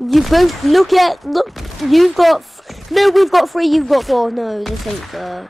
You both look at look. You've got no. We've got three. You've got four. No, this ain't fair.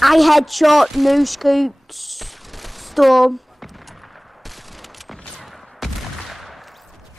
I headshot. No scopes. Storm.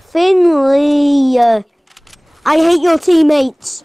Finley. uh, I hate your teammates.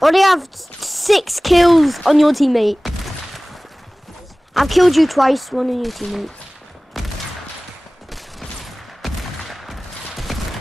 Already have six kills on your teammate. I've killed you twice, one of your teammates.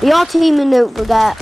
We are teaming, don't forget.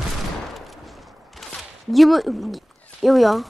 You, here we are.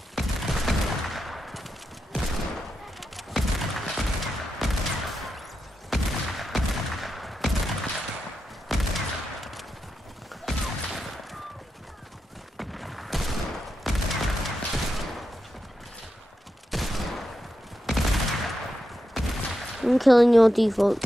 I'm killing your default.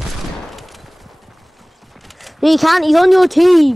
No, you can't. He's on your team.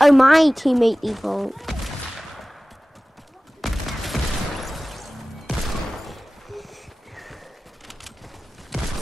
Oh, my teammate default.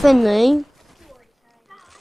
Finley.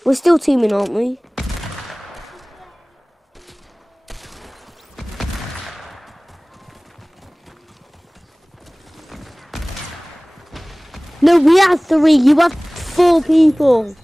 We're still teaming, aren't we? No, we have three. You have four people.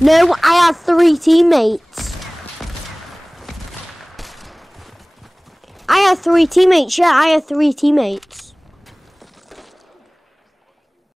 No, I have three teammates. I have three teammates. Yeah, I have three teammates.